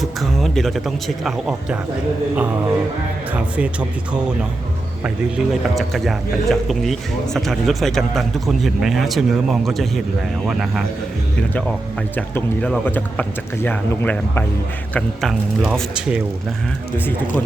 ทุกคนเดี๋ยวเราจะต้องเช็คเอาท์ออกจากคาเฟ่ทอปิคอลเนาะไปเรื่อยๆปั่นจักรยานไปจากตรงนี้สถานีรถไฟกันตังทุกคนเห็นไหมฮะเชิงเง้อมองก็จะเห็นแล้วนะฮะเดี๋ยวเราจะออกไปจากตรงนี้แล้วเราก็จะปั่นจักรยานโรงแรมไปกันตังลอฟเทลนะฮะดูสิทุกคน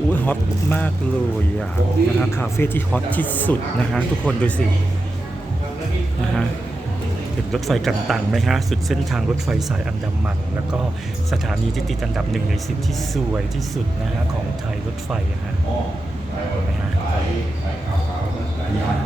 อุ้ยฮอตมากเลยอะนะฮะคาเฟ่ที่ฮอตที่สุดนะฮะทุกคนดูสินะฮะ เห็นรถไฟกันตังไหมฮะ สุดเส้นทางรถไฟสายอันดามัน แล้วก็สถานีที่ติดอันดับหนึ่งในสิบที่สวยที่สุดนะฮะของไทยรถไฟฮะเห็นไหมฮะนี่ฮะ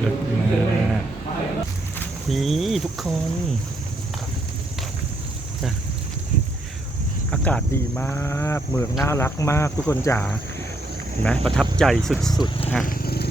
เลิศมากนี่ทุกคนอากาศดีมาก เมืองน่ารักมากทุกคนจ๋าเห็นไหมประทับใจสุดๆฮะ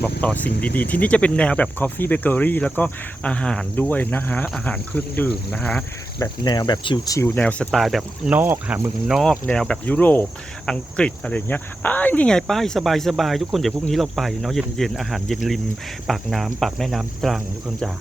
บอกต่อสิ่งดีๆ ที่นี่จะเป็นแนวแบบคอฟฟี่เบเกอรี่แล้วก็อาหารด้วยนะฮะ อาหารเครื่องดื่มนะฮะ แบบแนวแบบชิลๆแนวสไตล์แบบนอกหาเมืองนอก แนวแบบยุโรป อังกฤษอะไรเงี้ยอ้ายนี่ไงป้ายสบายๆทุกคนเดี๋ยวพรุ่งนี้เราไปเนาะเย็นๆอาหารเย็นริม ปากน้ำปากแม่น้ำตรังทุกคนจ้า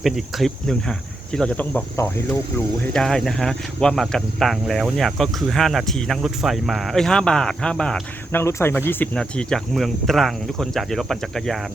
เป็นอีกคลิปหนึ่งฮะ ที่เราจะต้องบอกต่อให้โลกรู้ให้ได้นะฮะว่ามากันตังแล้วเนี่ยก็คือ 5 นาทีนั่งรถไฟมาเอ้ย5บาท 5 บาท นั่งรถไฟมา 20 นาทีจากเมืองตรัง ทุกคนจากเดี๋ยวเราปั่นจักรยาน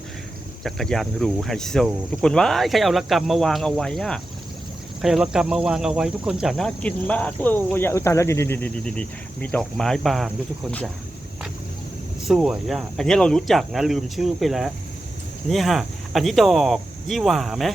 จักรยานหรูไฮโซ ทุกคนว้ายใครเอาละกรรมมาวางเอาไว้อะใครเอาละกรรมมาวางเอาไว้ทุกคนจ๋าน่ากินมากเลยอะตายแล้วนี่นี่นี่นี่นี่มีดอกไม้บานด้วยทุกคนจ๋าสวยอะอันนี้เรารู้จักนะลืมชื่อไปแล้ว นี่ฮะ อันนี้ดอกยี่หว่าไหม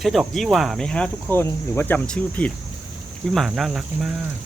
ใช่ดอกยี่หว่าไหมฮะทุกคนหรือว่าจำชื่อผิดวิหมาน่ารักมาก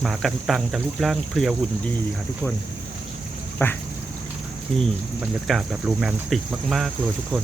หมากันตังแต่รูปร่างเพรียวหุ่นดีค่ะทุกคนไปนี่บรรยากาศแบบโรแมนติกมาก ๆ เลยทุกคน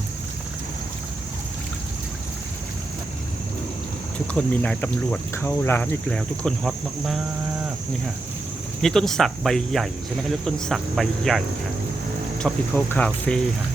ทุกคนมีนายตำรวจเข้าร้านอีกแล้ว ทุกคนฮอตมากๆนี่ฮะนี่ต้นสักใบใหญ่ใช่ไหมเขาเรียกต้นสักใบใหญ่ค่ะ tropical cafe ค่ะ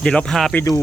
เดี๋ยวเราพาไปดู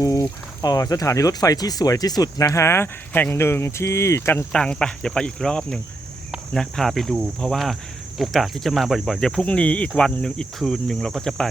สถานีรถไฟที่สวยที่สุดนะฮะ แห่งหนึ่งที่กันตังไปะเดี๋ยวไปอีกรอบหนึ่งนะพาไปดูเพราะว่าโอกาสที่จะมาบ่อยๆ เดี๋ยวพรุ่งนี้อีกวันหนึ่งอีกคืนหนึ่งเราก็จะไป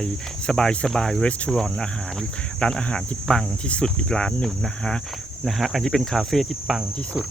สบายสบายรีสอร์ทอาหารร้านอาหารที่ปังที่สุดอีกร้านหนึ่งนะฮะนะฮะอันนี้เป็นคาเฟ่ที่ปังที่สุด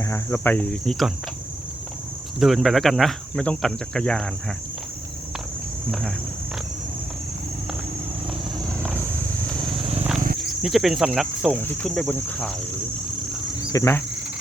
นะฮะเราไปนี้ก่อน เดินไปแล้วกันนะ ไม่ต้องปั่นจักรยานฮะนะฮะ นี่จะเป็นสำนักส่งที่ขึ้นไปบนเขาเห็นไหม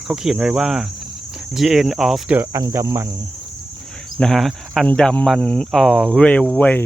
เขาเขียนไว้ว่า the end of the Andaman นะฮะอันดามันเอ่อ railway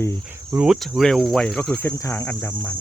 route railway ก็คือเส้นทางอันดามัน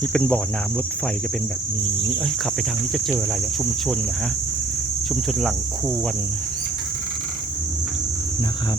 นี่เป็นบ่อน้ำรถไฟจะเป็นแบบนี้ เอ้ยขับไปทางนี้จะเจออะไรอะชุมชนนะฮะ ชุมชนหลังควรนะครับ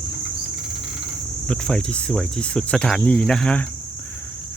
รถไฟที่สวยที่สุดสถานีนะฮะ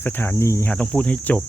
สถานีฮะต้องพูดให้จบ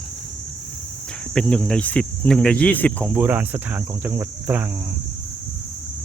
เป็นหนึ่งในสิบหนึ่งในยี่สิบของโบราณสถานของจังหวัดตรัง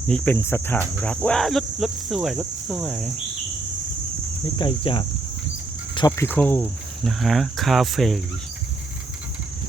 นี่เป็นสถานรักว้ารถรถสวยรถสวยไม่ไกลจาก tropical นะฮะคาเฟ่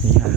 นี่ฮะ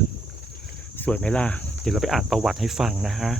สวยไหมล่ะ เดี๋ยวเราไปอ่านประวัติให้ฟังนะฮะ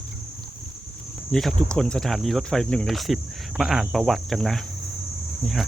นี่ครับทุกคนสถานีรถไฟหนึ่งในสิบมาอ่านประวัติกันนะ นี่ฮะ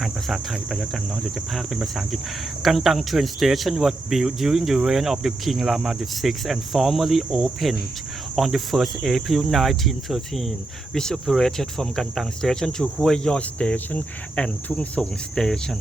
อ่านภาษาไทยไปแล้วกันเนาะเดี๋ยวจะพากเป็นภาษาอังกฤษ Kantang train station was built during the reign of the King Rama VI and formally opened on the 1st April 1913 which operated from Kantang station to Hue Yaw station and Tung Song station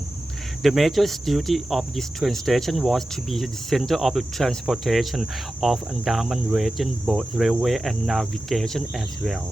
The major duty of this train station was to be the center of the transportation of Andaman region both railway and navigation as well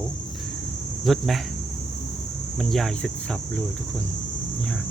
รถไหมบรรยายเสร็จสับเลยทุกคน นี่ฮะ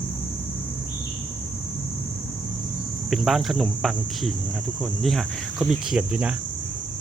เป็นบ้านขนมปังขิงนะทุกคน นี่ฮะเขามีเขียนด้วยนะ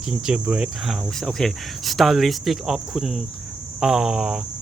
gingerbread house โอเค stylistic of คุณ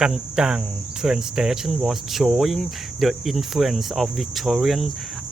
กันตัง train station was showing the influence of Victorian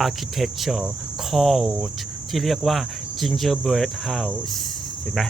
architecture called ที่เรียกว่า gingerbread house เห็นไหม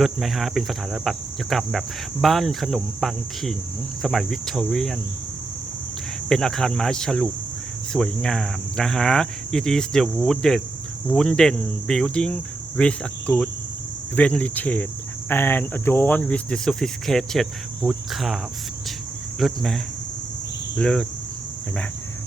รถไหมฮะ เป็นสถาปัตยกรรมแบบบ้านขนมปังขิง สมัยวิกตอเรียน เป็นอาคารไม้ฉลุสวยงามนะฮะ It is the wooded wooden building with a good ventilated and adorned with the sophisticated woodcraft เลิศไหมเลิศเห็นไหม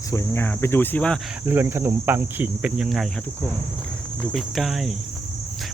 สวยงาม ไปดูซิว่าเรือนขนมปังขิงเป็นยังไงฮะทุกคน ดูใกล้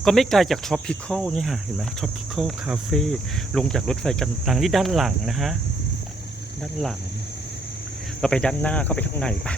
ก็ไม่ไกลจาก Tropical นี่ฮะเห็นไหม Tropical Cafe ลงจากรถไฟกันตังนี่ด้านหลังนะฮะ ด้านหลัง เราไปด้านหน้าเข้าไปข้างในไป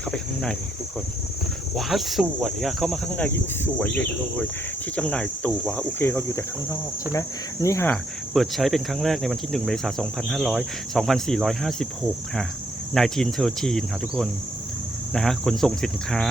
เข้าไปข้างในทุกคนว้าวสวยอะเข้ามาข้างในยิ่งสวยใหญ่เลยที่จำหน่ายตั๋วโอเคเราอยู่แต่ข้างนอกใช่ไหมนี่ค่ะ เปิดใช้เป็นครั้งแรกในวันที่ 1 เมษายน2500 2456 ค่ะ1913ค่ะทุกคนนะฮะขนส่งสินค้า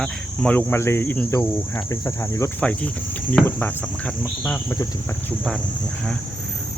มาลงมาเลอินโดค่ะเป็นสถานีรถไฟที่มีบทบาทสำคัญมาก ๆ มาจนถึงปัจจุบันนะฮะ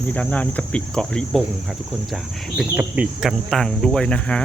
นี่ด้านหน้านี่กะปิเกาะลิบงค่ะทุกคนจ้ะเป็นกะปิกันตังด้วยนะฮะ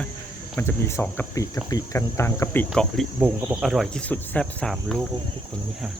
มันจะมีสองกะปิกะปิกันตังกะปิเกาะลิบงเขาบอกอร่อยที่สุดแซ่บสามโลกทุกคนนี่ค่ะ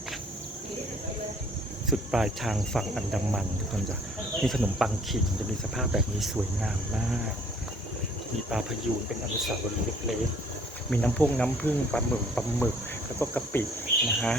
สุดปลายทางฝั่งอันดามันทุกคนจะมีขนมปังขิงจะมีสภาพแบบนี้สวยงามมาก มีปลาพยูนเป็นอนุสาวรีย์เล็กๆ มีน้ำพุงน้ำผึ้งปลาหมึกปลาหมึก แล้วก็กะปินะฮะ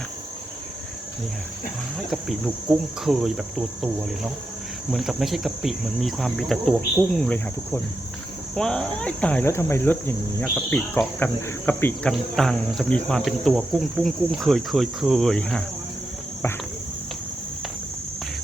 นี่ฮะว้ายกะปิหนูกุ้งเคยแบบตัวตัวๆเลยเนาะ เหมือนกับไม่ใช่กะปิเหมือนมีความมีแต่ตัวกุ้งเลยค่ะทุกคนว้ายตายแล้วทำไมเลิศอย่างนี้กะปิเกาะกันกะปิกันตังจะมีความเป็นตัวกุ้งปุ้งกุ้งเคยเคยเคยฮะไป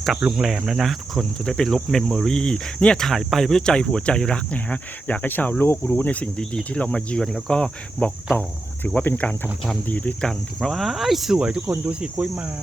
กลับโรงแรมแล้วนะทุกคนจะได้ไปลบเมมโมรีเนี่ยถ่ายไปเพื่อใจหัวใจรักนะฮะอยากให้ชาวโลกรู้ในสิ่งดีๆ ที่เรามาเยือนแล้วก็บอกต่อ ถือว่าเป็นการทำความดีด้วยกัน ถูกไหมว้ายสวยทุกคนดูสิกล้วยไม้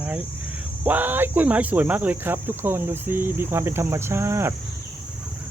ว้ายกล้วยไม้สวยมากเลยครับ ทุกคนดูสิมีความเป็นธรรมชาติ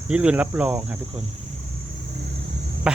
นี่เรือนรับรองค่ะทุกคนไป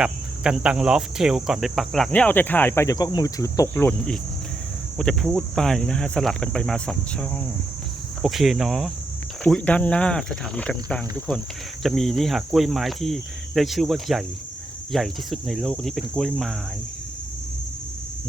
กับกันตังลอฟเทลก่อนไปปักหลักเนี่ยเอาแต่ถ่ายไปเดี๋ยวก็มือถือตกหล่นอีกกูจะพูดไปนะฮะสลับกันไปมาสองช่อง โอเคเนาะอุ้ยด้านหน้าสถานีกันตังทุกคนจะมีนี่ฮะกล้วยไม้ที่ได้ชื่อว่าใหญ่ใหญ่ที่สุดในโลกนี้เป็นกล้วยไม้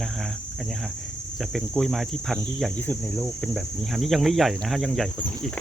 นะฮะอันนี้ฮะ จะเป็นกล้วยไม้ที่พันธุ์ที่ใหญ่ที่สุดในโลกเป็นแบบนี้ฮะนี่ยังไม่ใหญ่นะฮะยังใหญ่กว่านี้อีก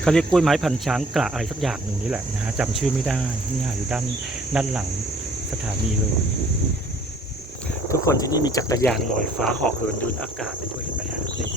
เขาเรียกกล้วยไม้พันช้างกระอะไรสักอย่างหนึ่งนี่แหละนะฮะจำชื่อไม่ได้นี่ฮะอยู่ด้านด้านหลังสถานีเลย ทุกคนที่นี่มีจักรยานลอยฟ้าหาะเหินดูนอากาศไปด้วยเห็นไหมฮะนี่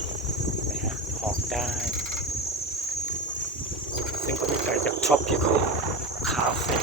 เห็นไหมฮะหาะได้ ซึ่งก็ไม่ไกลจากช็อปพิโคคาเฟ่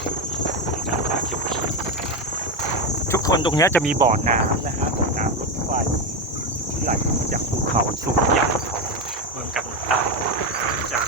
ด้านหน้าเขียวๆทุกคนตรงนี้จะมีบ่อน้ำนะฮะบ่อน้ำรถไฟที่ ไหลลงมาจากภูเขาสูงใหญ่ของเมืองกันตังจาก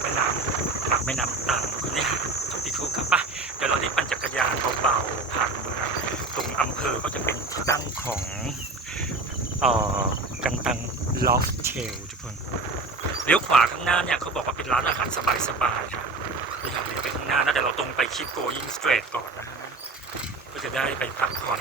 แม่น้ำปากแม่น้ำตังคนนี้ท็อปพิโคครับป่ะเดี๋ยวเราได้ปั่นจักรยานเบาๆผ่านเมืองตรงอำเภอก็จะเป็นที่ตั้งของเอ่อกันตังลอฟเทลทุกคนเลี้ยวขวาข้างหน้าเนี่ยเขาบอกว่าเป็นร้านอาหารสบายๆครับนี่ครับเลี้ยวไปข้างหน้านะแต่เราตรงไปคิด going straight ก่อนนะฮะก็จะได้ไปพักผ่อน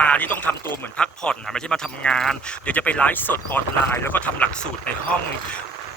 มานี่ต้องทำตัวเหมือนพักผ่อนนะไม่ใช่มาทำงาน เดี๋ยวจะไปไลฟ์สดออนไลน์ แล้วก็ทำหลักสูตรในห้อง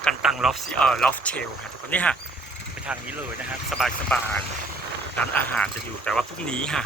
กันตังลอฟเอ่อลอฟเทลครับทุกคนนี่ฮะไปทางนี้เลยนะฮะสบายๆร้านอาหารจะอยู่แต่ว่าพรุ่งนี้ฮะ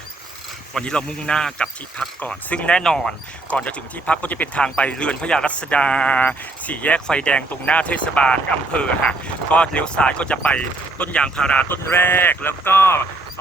วันนี้เรามุ่งหน้ากลับที่พักก่อน ซึ่งแน่นอนก่อนจะถึงที่พักก็จะเป็นทางไปเรือนพระยารัศดา สี่แยกไฟแดงตรงหน้าเทศบาลอำเภอฮะก็เลี้ยวซ้ายก็จะไปต้นยางพาราต้นแรกแล้วก็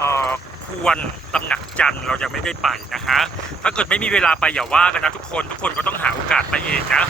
อ่อ ควรตำหนักจันทร์เรายังไม่ได้ไปนะฮะถ้าเกิดไม่มีเวลาไปอย่าว่ากันนะทุกคนทุกคนก็ต้องหาโอกาสไปเองนะ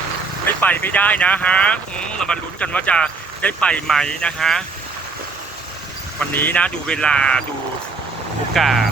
ไม่ไปไม่ได้นะฮะอืมเรามาลุ้นกันว่าจะได้ไปไหมนะฮะวันนี้นะดูเวลาดูโอกาส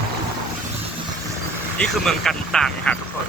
นี่คือเมืองกันตังค่ะทุกคน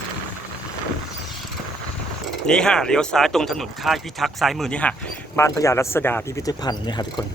นี่ฮะเลี้ยวซ้ายตรงถนนค่ายพิทักษ์ซ้ายมือนี่ฮะบ้านพญารัศดาพิพิธภัณฑ์นี่ยฮะทุกคน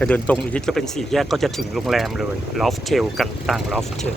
จะเดินตรงอีกนิดก็เป็นสี่แยกก็จะถึงโรงแรมเลยลอฟเทลกันตังลอฟเทล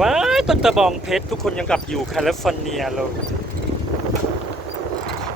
ว้าต้นตะบองเพชรทุกคนยังกลับอยู่แคลิฟอร์เนียเลย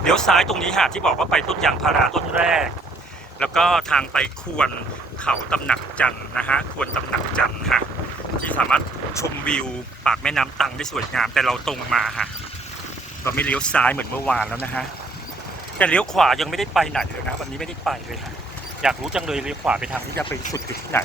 เลี้ยวซ้ายตรงนี้ฮะที่บอกว่าไปต้นยางพาราต้นแรก แล้วก็ทางไปควรเขาตำหนักจันนะฮะควรตำหนักจันฮะที่สามารถชมวิวปากแม่น้ำตังได้สวยงามแต่เราตรงมาฮะเราไม่เลี้ยวซ้ายเหมือนเมื่อวานแล้วนะฮะแต่เลี้ยวขวายังไม่ได้ไปไหนเลยนะ วันนี้ไม่ได้ไปเลยฮะ อยากรู้จังเลยเลี้ยวขวาไปทางที่จะไปสุดอยู่ที่ไหน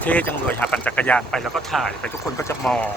เท่จังเลยฮะปั่นจักรยานไปแล้วก็ถ่ายไปทุกคนก็จะมอง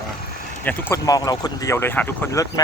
เนี่ยทุกคนมองเราคนเดียวเลยฮะทุกคนเลิศไหม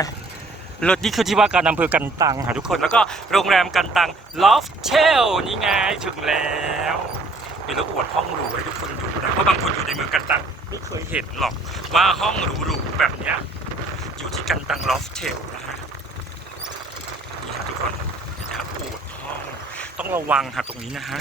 เลิศนี่คือที่ว่าการอำเภอกันตังค่ะทุกคนแล้วก็โรงแรมกันตังลอฟเทลนี่ไงถึงแล้วเดี๋ยวเราอวดห้องหรูให้ทุกคนดูนะเพราะบางคนอยู่ในเมืองกันตังไม่เคยเห็นหรอกว่าห้องหรูๆแบบเนี้ยอยู่ที่กันตังลอฟเทลนะฮะนี่ฮะทุกคนนี่ฮะปวดห้อง ต้อง ระวังฮะตรงนี้นะฮะ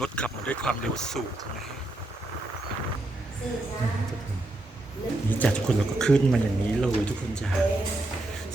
รถขับมาด้วยความเร็วสูงนะฮะนี่จัดทุกคนเราก็ขึ้นมาอย่างนี้เลยทุกคนจ้า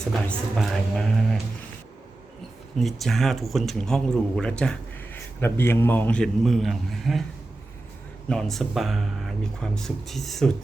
สบายสบายมาก นี่จ้าทุกคนถึงห้องหรูแล้วจ้าระเบียงมองเห็นเมืองนะฮะ นอนสบายมีความสุขที่สุด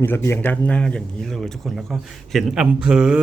มีระเบียงด้านหน้าอย่างนี้เลย ทุกคนแล้วก็เห็นอำเภอ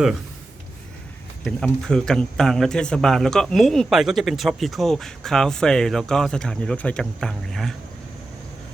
เป็นอำเภอกันตังและเทศบาล แล้วก็มุ่งไปก็จะเป็น tropical cafe แล้วก็สถานีรถไฟกันตังนะฮะ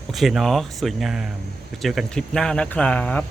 โอเคเนาะสวยงามเจอกันคลิปหน้านะครับ